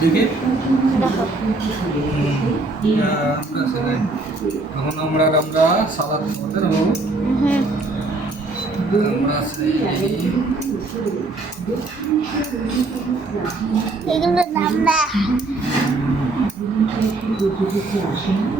দেখি। এখন আমরা সালাদ নেব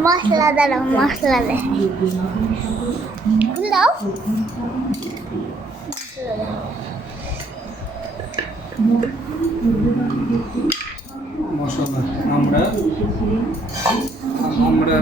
মশলা দাঁড়াও মশলা দে। দাও। মশলা আমরা আমরা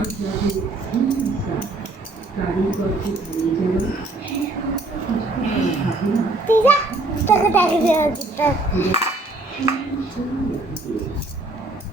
দিয়ে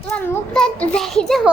তোমার মুখটা একটু দেখে যাব।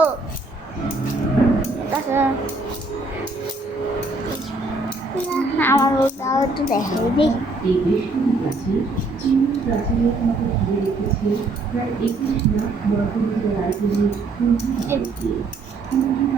না, মুখটাও একটু দেখে দিই এই বেষ্টনী গাছে চীন প্রাচীনের মতো ঘিরে রেখেছে প্রায় একুশ লাখ বর্গমিটার আয়তনের কুঞ্জি দিয়ে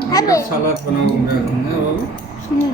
আমরা সালাদ বানাবো আমরা এখন হ্যাঁ বাবু হুম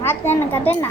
হাত কেন কাটে না।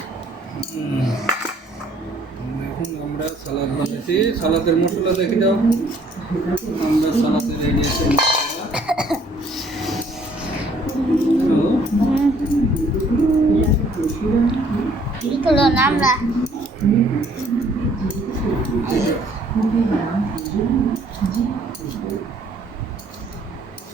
এখন আমরা সালাদ বানিয়েছি সালাদের মশলা দেখে যাও আমরা সালাদে রেডি এগুলো না আমরা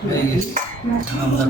হয়ে আমরা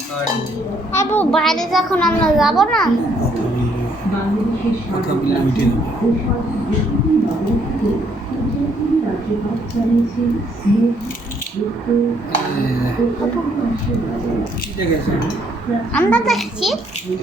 আবু বাইরে যখন আমরা যাব না? কথা আমরা দেখছি।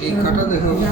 এই কাটা দেখো আমরা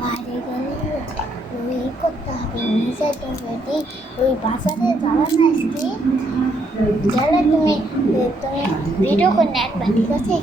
বাইরে গেলে ওই করতে হবে? ওই যাওয়া না তুমি তুমি ভিডিও করে নেটবা ঠিক আছে?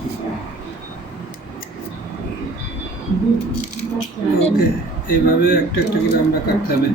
এইভাবে একটা একটা করে আমরা কাটতে হবে।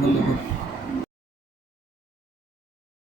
ভালো করো